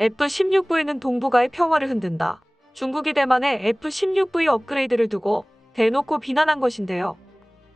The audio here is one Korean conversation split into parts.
F-16V는 동북아의 평화를 흔든다. 중국이 대만에 F-16V 업그레이드를 두고 대놓고 비난한 것인데요.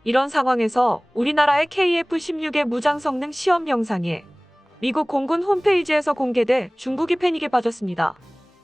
이런 상황에서 우리나라의 KF-16의 무장 성능 시험 영상이 미국 공군 홈페이지에서 공개돼 중국이 패닉에 빠졌습니다.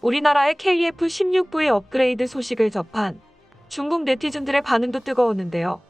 우리나라의 KF-16V 업그레이드 소식을 접한 중국 네티즌들의 반응도 뜨거웠는데요.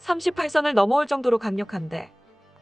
38선을 넘어올 정도로 강력한데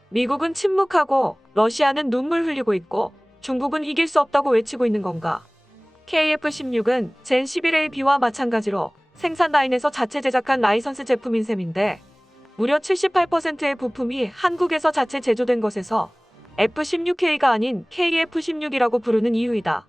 미국은 침묵하고 러시아는 눈물 흘리고 있고 중국은 이길 수 없다고 외치고 있는 건가? KF-16은 젠 11AB와 마찬가지로 생산 라인에서 자체 제작한 라이선스 제품인 셈인데 무려 78%의 부품이 한국에서 자체 제조된 것에서 F-16K가 아닌 KF-16이라고 부르는 이유이다.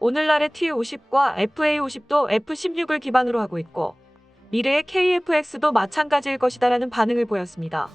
오늘날의 T-50과 FA-50도 F-16을 기반으로 하고 있고 미래의 KF-X도 마찬가지일 것이다라는 반응을 보였습니다.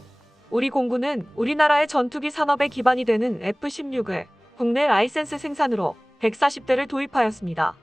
우리 공군은 우리나라의 전투기 산업의 기반이 되는 F-16을 국내 라이센스 생산으로 140대를 도입하였습니다.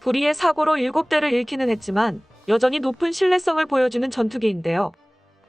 불의의 사고로 7대를 잃기는 했지만 여전히 높은 신뢰성을 보여주는 전투기인데요.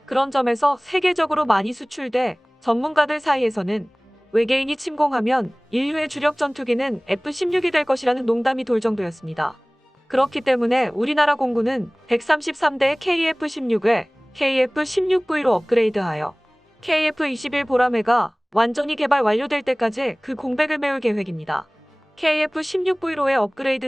그런 점에서 세계적으로 많이 수출돼 전문가들 사이에서는 외계인이 침공하면 인류의 주력 전투기는 F-16이 될 것이라는 농담이 돌 정도였습니다. 그렇기 때문에 우리나라 공군은 133대의 KF-16을 KF-16V로 업그레이드하여 KF-21 보라매가 완전히 개발 완료될 때까지 그 공백을 메울 계획입니다. KF-16V로의 업그레이드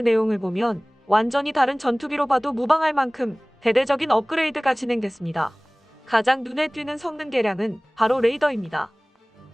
내용을 보면 완전히 다른 전투기로 봐도 무방할 만큼 대대적인 업그레이드가 진행됐습니다. 가장 눈에 띄는 성능 개량은 바로 레이더입니다.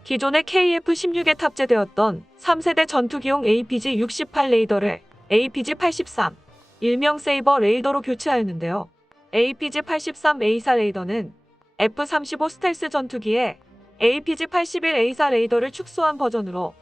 기존의 KF-16에 탑재되었던 3세대 전투기용 APG-68 레이더를 APG-83, 일명 세이버 레이더로 교체하였는데요. APG-83A4 레이더는 F-35 스텔스 전투기에 APG-81A4 레이더를 축소한 버전으로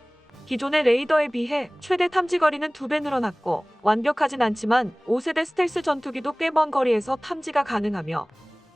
기존의 레이더에 비해 최대 탐지 거리는 2배 늘어났고 완벽하진 않지만 5세대 스텔스 전투기도 꽤 먼 거리에서 탐지가 가능하며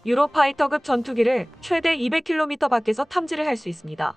유로파이터급 전투기를 최대 200km 밖에서 탐지를 할 수 있습니다.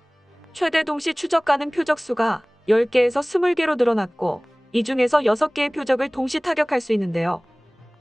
최대 동시 추적 가능 표적 수가 10개에서 20개로 늘어났고 이 중에서 6개의 표적을 동시 타격할 수 있는데요.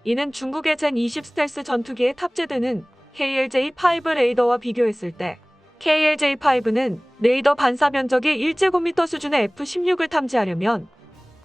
이는 중국의 젠20 스텔스 전투기에 탑재되는 KLJ-5 레이더와 비교했을 때 KLJ-5는 레이더 반사 면적이 1제곱미터 수준의 F-16을 탐지하려면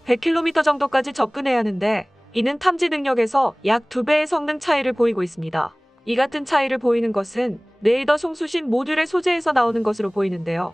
100km 정도까지 접근해야 하는데 이는 탐지 능력에서 약 2배의 성능 차이를 보이고 있습니다. 이 같은 차이를 보이는 것은 레이더 송수신 모듈의 소재에서 나오는 것으로 보이는데요.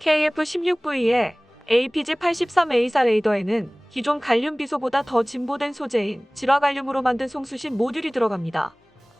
KF-16V의 APG-83A4 레이더에는 기존 갈륨 비소보다 더 진보된 소재인 질화갈륨으로 만든 송수신 모듈이 들어갑니다.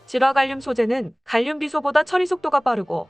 질화갈륨 소재는 갈륨 비소보다 처리 속도가 빠르고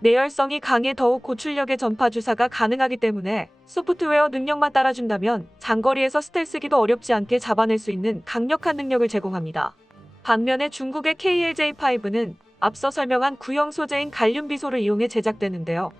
내열성이 강해 더욱 고출력의 전파 주사가 가능하기 때문에 소프트웨어 능력만 따라준다면 장거리에서 스텔스기도 어렵지 않게 잡아낼 수 있는 강력한 능력을 제공합니다. 반면에 중국의 KLJ5는 앞서 설명한 구형 소재인 갈륨 비소를 이용해 제작되는데요.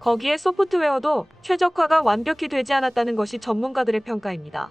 거기에 소프트웨어도 최적화가 완벽히 되지 않았다는 것이 전문가들의 평가입니다.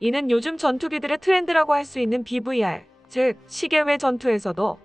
이는 요즘 전투기들의 트렌드라고 할 수 있는 BVR, 즉 시계외 전투에서도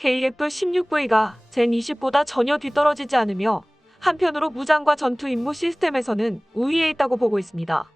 KF-16V가 젠 20보다 전혀 뒤떨어지지 않으며 한편으로 무장과 전투 임무 시스템에서는 우위에 있다고 보고 있습니다.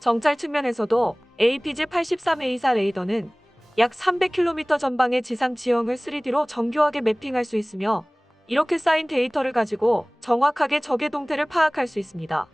정찰 측면에서도 APG-83A4 레이더는 약 300km 전방의 지상 지형을 3D로 정교하게 매핑할 수 있으며 이렇게 쌓인 데이터를 가지고 정확하게 적의 동태를 파악할 수 있습니다.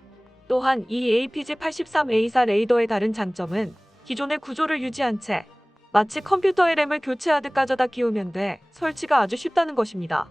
또한 이 APG-83A4 레이더의 다른 장점은 기존의 구조를 유지한 채 마치 컴퓨터의 램을 교체하듯 가져다 끼우면 돼 설치가 아주 쉽다는 것입니다.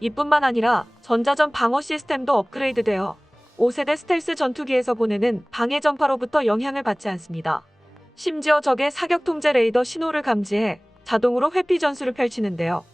이뿐만 아니라 전자전 방어 시스템도 업그레이드되어 5세대 스텔스 전투기에서 보내는 방해 전파로부터 영향을 받지 않습니다. 심지어 적의 사격 통제 레이더 신호를 감지해 자동으로 회피 전술을 펼치는데요.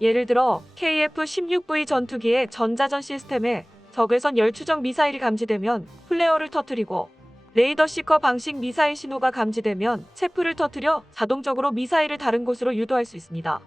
예를 들어 KF-16V 전투기의 전자전 시스템에 적외선 열추적 미사일이 감지되면 플레어를 터뜨리고 레이더 시커 방식 미사일 신호가 감지되면 체프를 터뜨려 자동적으로 미사일을 다른 곳으로 유도할 수 있습니다.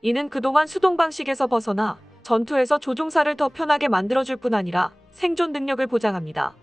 이는 그동안 수동 방식에서 벗어나 전투에서 조종사를 더 편하게 만들어줄 뿐 아니라 생존 능력을 보장합니다.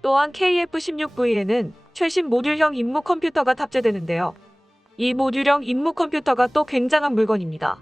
또한 KF-16V에는 최신 모듈형 임무 컴퓨터가 탑재되는데요. 이 모듈형 임무 컴퓨터가 또 굉장한 물건입니다.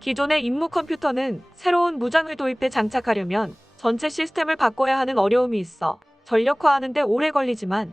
기존의 임무 컴퓨터는 새로운 무장을 도입해 장착하려면 전체 시스템을 바꿔야 하는 어려움이 있어 전력화하는데 오래 걸리지만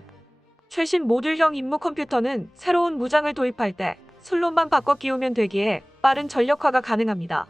최신 모듈형 임무 컴퓨터는 새로운 무장을 도입할 때 슬롯만 바꿔 끼우면 되기에 빠른 전력화가 가능합니다.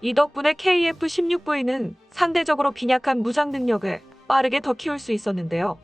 이 덕분에 KF-16V는 상대적으로 빈약한 무장 능력을 빠르게 더 키울 수 있었는데요.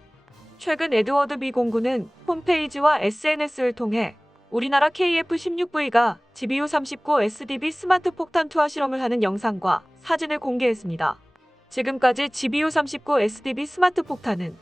최근 에드워드 미 공군은 홈페이지와 SNS를 통해 우리나라 KF-16V가 GBU-39 SDB 스마트 폭탄 투하 실험을 하는 영상과 사진을 공개했습니다. 지금까지 GBU-39 SDB 스마트 폭탄은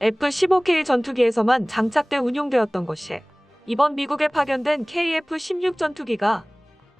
F-15K 전투기에서만 장착돼 운용되었던 것이 이번 미국에 파견된 KF-16 전투기가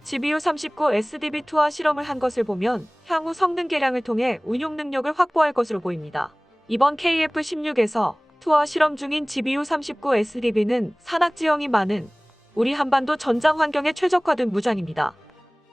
GBU-39 SDB 투하 실험을 한 것을 보면 향후 성능 개량을 통해 운용 능력을 확보할 것으로 보입니다. 이번 KF-16에서 투하 실험 중인 GBU-39 SDB는 산악 지형이 많은 우리 한반도 전장 환경에 최적화된 무장입니다.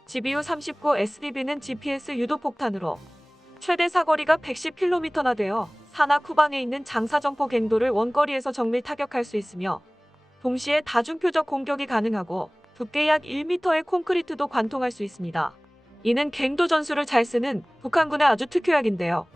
GBU-39 SDB는 GPS 유도 폭탄으로 최대 사거리가 110km나 되어 산악 후방에 있는 장사정포 갱도를 원거리에서 정밀 타격할 수 있으며 동시에 다중표적 공격이 가능하고 두께 약 1m의 콘크리트도 관통할 수 있습니다. 이는 갱도 전술을 잘 쓰는 북한군의 아주 특효약인데요.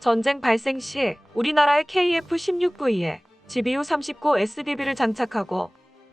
전쟁 발생 시 우리나라의 KF-16V에 GBU-39 SDB를 장착하고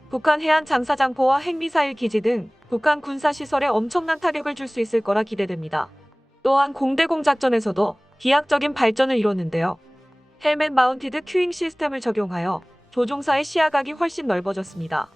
북한 해안 장사장포와 핵미사일 기지 등 북한 군사시설에 엄청난 타격을 줄 수 있을 거라 기대됩니다. 또한 공대공 작전에서도 비약적인 발전을 이뤘는데요. 헬멧 마운티드 큐잉 시스템을 적용하여 조종사의 시야각이 훨씬 넓어졌습니다.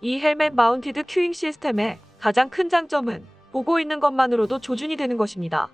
이 헬멧 마운티드 큐잉 시스템의 가장 큰 장점은 보고 있는 것만으로도 조준이 되는 것입니다.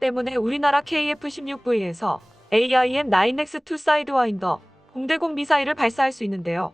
때문에 우리나라 KF-16V에서 AIM-9X2 사이드와인더 공대공 미사일을 발사할 수 있는데요.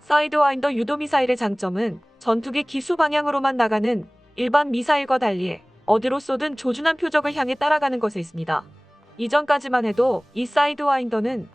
사이드와인더 유도 미사일의 장점은 전투기 기수 방향으로만 나가는 일반 미사일과 달리 어디로 쏘든 조준한 표적을 향해 따라가는 것에 있습니다. 이전까지만 해도 이 사이드와인더는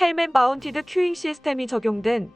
헬멧 마운티드 큐잉 시스템이 적용된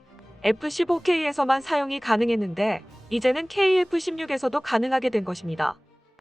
F-15K에서만 사용이 가능했는데 이제는 KF-16에서도 가능하게 된 것입니다.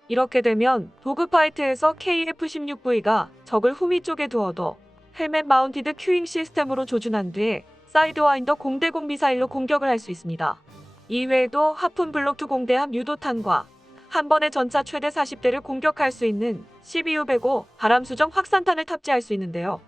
이렇게 되면 도그파이트에서 KF-16V가 적을 후미 쪽에 두어도 헬멧 마운티드 큐잉 시스템으로 조준한 뒤 사이드와인더 공대공 미사일로 공격을 할 수 있습니다. 이외에도 하푼 블록 2 공대함 유도탄과 한 번에 전차 최대 40대를 공격할 수 있는 CBU-105 바람수정 확산탄을 탑재할 수 있는데요.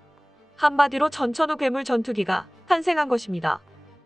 한마디로 전천후 괴물 전투기가 탄생한 것입니다.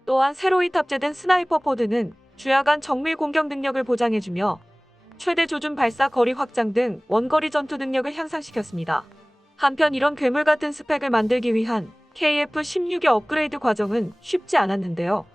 또한 새로이 탑재된 스나이퍼 포드는 주야간 정밀 공격 능력을 보장해주며 최대 조준 발사 거리 확장 등 원거리 전투 능력을 향상시켰습니다. 한편 이런 괴물 같은 스펙을 만들기 위한 KF-16의 업그레이드 과정은 쉽지 않았는데요.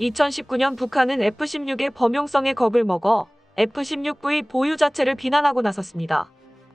2019년 북한은 F-16의 범용성에 겁을 먹어 F-16V 보유 자체를 비난하고 나섰습니다.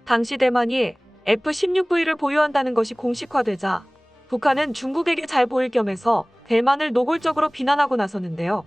당시 대만이 F-16V를 보유한다는 것이 공식화되자 북한은 중국에게 잘 보일 겸해서 대만을 노골적으로 비난하고 나섰는데요.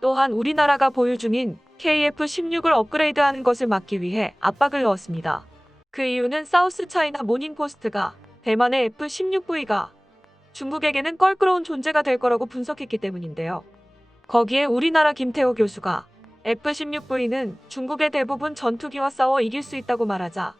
또한 우리나라가 보유 중인 KF-16을 업그레이드하는 것을 막기 위해 압박을 넣었습니다. 그 이유는 사우스 차이나 모닝포스트가 대만의 F-16V가 중국에게는 껄끄러운 존재가 될 거라고 분석했기 때문인데요. 거기에 우리나라 김태호 교수가 F-16V는 중국의 대부분 전투기와 싸워 이길 수 있다고 말하자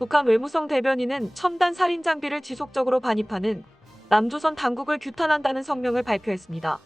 북한 외무성 대변인은 첨단 살인 장비를 지속적으로 반입하는 남조선 당국을 규탄한다는 성명을 발표했습니다.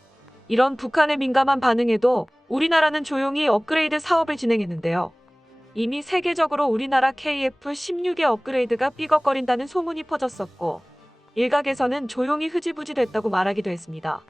이런 북한의 민감한 반응에도 우리나라는 조용히 업그레이드 사업을 진행했는데요. 이미 세계적으로 우리나라 KF-16의 업그레이드가 삐걱거린다는 소문이 퍼졌었고 일각에서는 조용히 흐지부지 됐다고 말하기도 했습니다.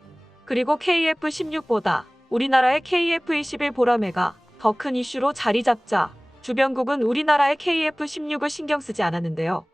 그리고 KF-16보다 우리나라의 KF-21 보라매가 더 큰 이슈로 자리 잡자 주변국은 우리나라의 KF-16을 신경 쓰지 않았는데요.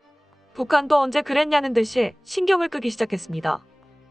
북한도 언제 그랬냐는 듯이 신경을 끄기 시작했습니다.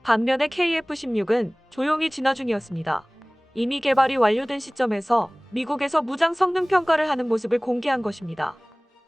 반면에 KF-16은 조용히 진화 중이었습니다. 이미 개발이 완료된 시점에서 미국에서 무장 성능 평가를 하는 모습을 공개한 것입니다.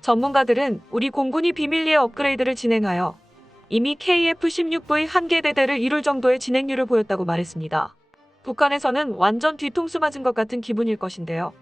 전문가들은 우리 공군이 비밀리에 업그레이드를 진행하여 이미 KF-16V 한 개 대대를 이룰 정도의 진행률을 보였다고 말했습니다. 북한에서는 완전 뒤통수 맞은 것 같은 기분일 것인데요.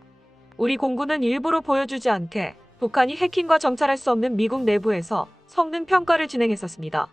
우리 공군은 일부러 보여주지 않게 북한이 해킹과 정찰할 수 없는 미국 내부에서 성능 평가를 진행했었습니다.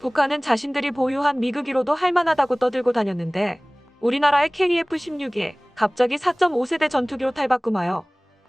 북한은 자신들이 보유한 미국이로도 할만하다고 떠들고 다녔는데 우리나라의 KF-16이 갑자기 4.5세대 전투기로 탈바꿈하여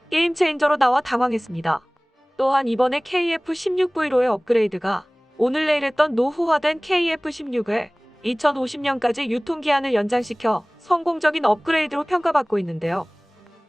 게임 체인저로 나와 당황했습니다. 또한 이번에 KF-16V로의 업그레이드가 오늘 내일 했던 노후화된 KF-16을 2050년까지 유통기한을 연장시켜 성공적인 업그레이드로 평가받고 있는데요.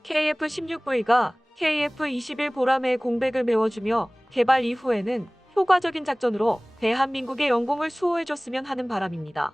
KF-16V가 KF-21 보라매의 공백을 메워주며 개발 이후에는 효과적인 작전으로 대한민국의 영공을 수호해줬으면 하는 바람입니다.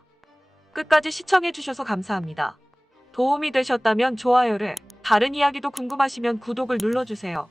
끝까지 시청해주셔서 감사합니다. 도움이 되셨다면 좋아요를, 다른 이야기도 궁금하시면 구독을 눌러주세요.